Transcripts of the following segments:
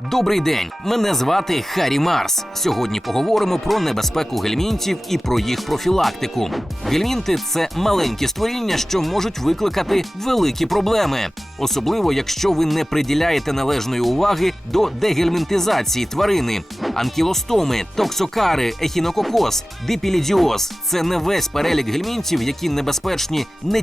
Добрий день, мене звати Харі Марс. Сьогодні поговоримо про небезпеку гельмінтів і про їх профілактику. Гельмінти це маленькі створіння, що можуть викликати великі проблеми, особливо якщо ви не приділяєте належної уваги до дегельмінтизації тварини. Анкілостоми, токсокари, ехінококоз, дипілідіоз це не весь перелік гельмінтів, які небезпечні не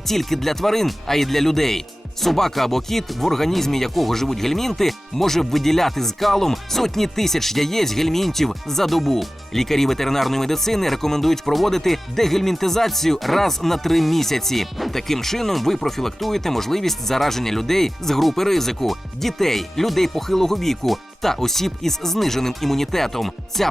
тільки для тварин, а й для людей. Собака або кіт, в організмі якого живуть гельмінти, може виділяти з калом сотні тисяч яєць гельмінтів за добу. Лікарі ветеринарної медицини рекомендують проводити дегельмінтизацію раз на три місяці. Таким чином ви профілактуєте можливість зараження людей з групи ризику, дітей, людей похилого віку та осіб із зниженим імунітетом. Ця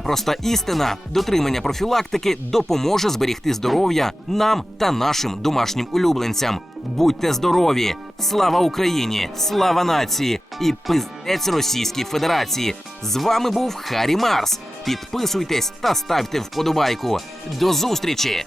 проста істина дотримання профілактики допоможе зберігти здоров'я нам та нашим домашнім улюбленцям. Будьте здорові! Слава Україні! Слава нації! І пиздець Російській Федерації! З вами був Харі Марс. Підписуйтесь та ставте вподобайку. До зустрічі!